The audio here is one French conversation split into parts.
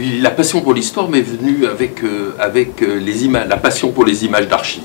La passion pour l'histoire m'est venue avec, euh, avec euh, les images, la passion pour les images d'archives.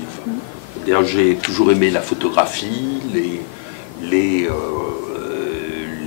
D'ailleurs, j'ai toujours aimé la photographie, les, euh,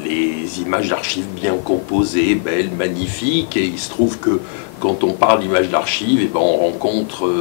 les images d'archives bien composées, belles, magnifiques. Et il se trouve que quand on parle d'images d'archives, eh ben, on rencontre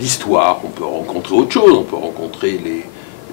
l'histoire, on peut rencontrer autre chose, on peut rencontrer les,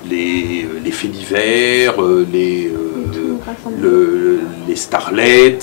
les, les faits divers, les, le, les starlets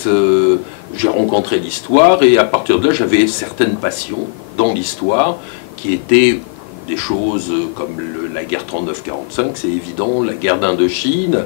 j'ai rencontré l'histoire et à partir de là, j'avais certaines passions dans l'histoire qui étaient des choses comme la guerre 39-45, c'est évident, la guerre d'Indochine,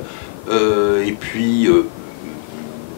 euh, et puis euh,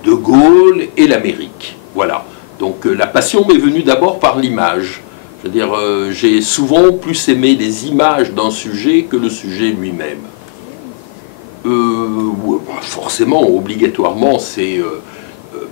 De Gaulle et l'Amérique. Voilà. Donc euh, la passion m'est venue d'abord par l'image. J'ai souvent plus aimé les images d'un sujet que le sujet lui-même. Forcément, obligatoirement, c'est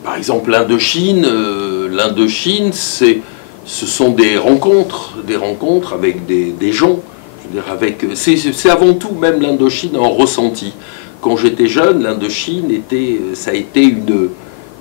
par exemple, l'Indochine, euh, l'Indochine, ce sont des rencontres, des rencontres avec des, gens. c'est, avant tout même l'Indochine en ressenti. Quand j'étais jeune, l'Indochine était, ça a été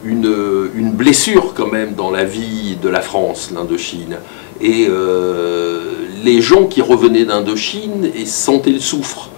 une, blessure quand même dans la vie de la France, l'Indochine. Et euh, les gens qui revenaient d'Indochine sentaient le souffre.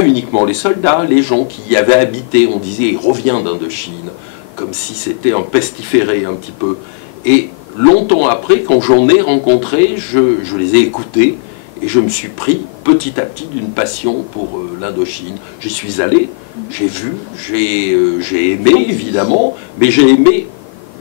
Uniquement les soldats, les gens qui y avaient habité, on disait, il revient d'Indochine comme si c'était un pestiféré un petit peu. Et longtemps après, quand j'en ai rencontré, je, les ai écoutés et je me suis pris petit à petit d'une passion pour euh, l'Indochine. J'y suis allé, j'ai vu, euh, j'ai aimé évidemment, mais j'ai aimé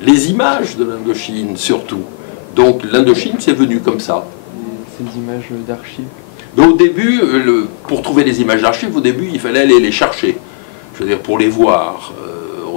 les images de l'Indochine surtout. Donc l'Indochine, c'est venu comme ça. Ces images d'archives au début, euh, pour trouver les images d'archives, au début, il fallait aller les chercher. Je veux dire, pour les voir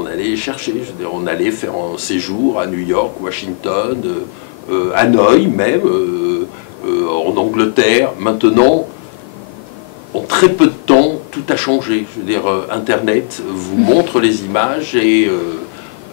allait chercher. Je on allait faire un séjour à New York, Washington, euh, euh, Hanoï même, euh, en Angleterre. Maintenant, en très peu de temps, tout a changé. Je veux dire, Internet vous montre les images et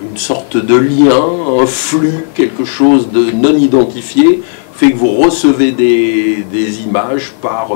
une sorte de lien, un flux, quelque chose de non identifié, fait que vous recevez des, des images par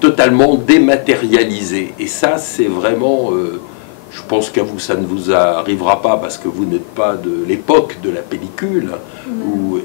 totalement dématérialisées. Et ça, c'est vraiment je pense qu'à vous, ça ne vous arrivera pas parce que vous n'êtes pas de l'époque de la pellicule,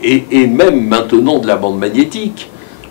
et, même maintenant de la bande magnétique.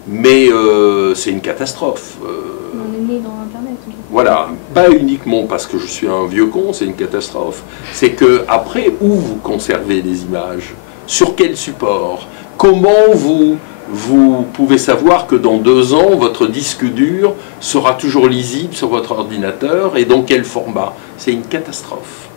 Mais euh, c'est une catastrophe. Euh, On est né dans Internet. Voilà, pas uniquement parce que je suis un vieux con, c'est une catastrophe. C'est que après, où vous conservez les images? Sur quel support? Comment vous vous pouvez savoir que dans deux ans, votre disque dur sera toujours lisible sur votre ordinateur et dans quel format? C'est une catastrophe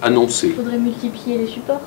annoncée. Il faudrait multiplier les supports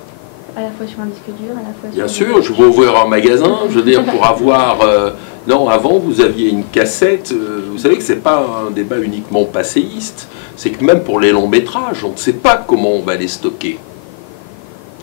à la fois sur un disque dur, à la fois Bien sûr, je vais ouvrir un magasin, je veux dire, pour avoir... Euh, non, avant, vous aviez une cassette. Euh, vous savez que ce n'est pas un débat uniquement passéiste. C'est que même pour les longs métrages, on ne sait pas comment on va les stocker.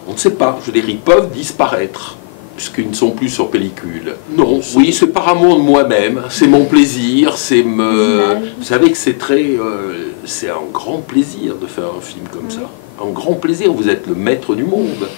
On ne sait pas. Je veux dire, ils peuvent disparaître puisqu'ils ne sont plus sur pellicule. Non, oui, c'est par amour de moi-même, c'est mon plaisir, c'est me... Vous savez que c'est très... Euh, c'est un grand plaisir de faire un film comme ça. Un grand plaisir, vous êtes le maître du monde.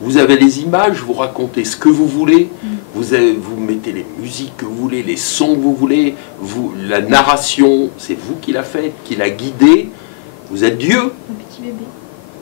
Vous avez les images, vous racontez ce que vous voulez, vous, avez, vous mettez les musiques que vous voulez, les sons que vous voulez, vous, la narration, c'est vous qui l'a faite, qui l'a guidée. Vous êtes Dieu. Un petit bébé.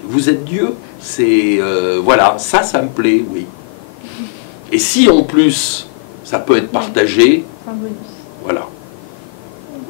Vous êtes Dieu. C'est... Euh, voilà, ça, ça me plaît, oui. Et si en plus ça peut être partagé, voilà.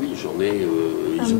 Oui, j'en ai. Euh, ils se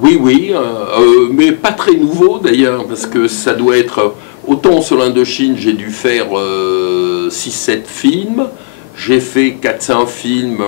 Oui, oui, euh, euh, mais pas très nouveau d'ailleurs, parce que ça doit être. Autant sur l'Indochine, j'ai dû faire 6-7 films. J'ai fait 4-5 films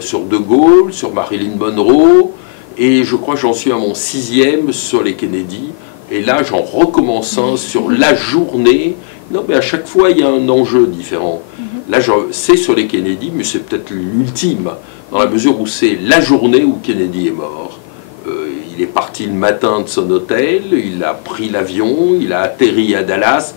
sur De Gaulle, sur Marilyn Monroe, et je crois que j'en suis à mon sixième sur les Kennedy. Et là, j'en recommence un sur la journée non, mais à chaque fois, il y a un enjeu différent. Mhm. Là, c'est sur les Kennedy, mais c'est peut-être l'ultime, dans la mesure où c'est la journée où Kennedy est mort. Euh, il est parti le matin de son hôtel, il a pris l'avion, il a atterri à Dallas.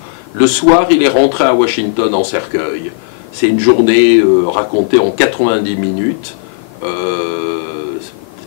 Le soir, il est rentré à Washington en cercueil. C'est une journée euh, racontée en 90 minutes. Euh,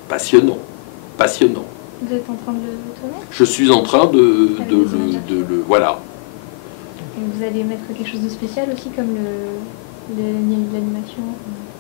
passionnant. Passionnant. Vous êtes en train de le tourner? Je suis en train de, de, de le... Voilà vous allez mettre quelque chose de spécial aussi, comme l'animation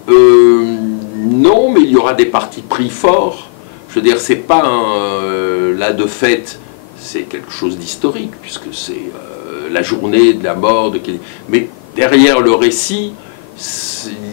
euh, Non, mais il y aura des parties pris forts. Je veux dire, c'est pas un, euh, là de fait, c'est quelque chose d'historique, puisque c'est euh, la journée de la mort de Kennedy. Mais derrière le récit,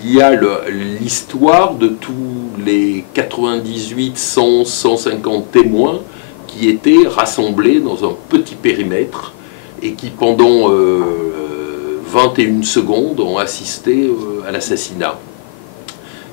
il y a l'histoire de tous les 98, 100, 150 témoins qui étaient rassemblés dans un petit périmètre et qui pendant 21 secondes ont assisté à l'assassinat.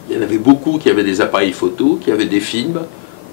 Il y en avait beaucoup qui avaient des appareils photo, qui avaient des films.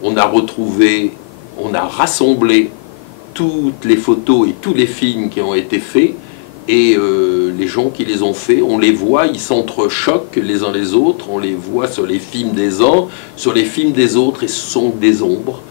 On a retrouvé, on a rassemblé toutes les photos et tous les films qui ont été faits. Et euh, les gens qui les ont faits, on les voit, ils s'entrechoquent les uns les autres, on les voit sur les films des uns, sur les films des autres, et ce sont des ombres,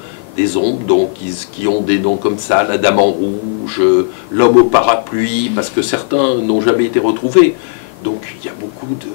des ombres donc qui, ont des noms comme ça, la dame en rouge, l'homme au parapluie, parce que certains n'ont jamais été retrouvés. Donc il y a beaucoup de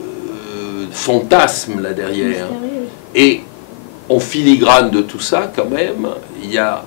fantasmes là derrière. Et en filigrane de tout ça, quand même, il y a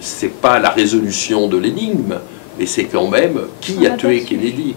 c'est pas la résolution de l'énigme, mais c'est quand même qui a tué Kennedy?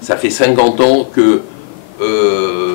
Ça fait 50 ans que euh,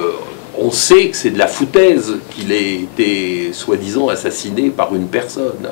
sait que c'est de la foutaise qu'il ait été soi-disant assassiné par une personne.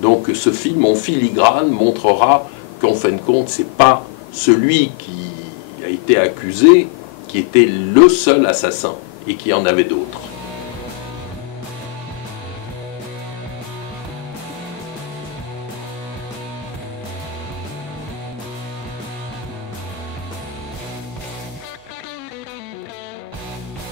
Donc ce film en filigrane montrera qu'en fin de compte, c'est pas celui qui a été accusé qui était le seul assassin et qu'il y en avait d'autres.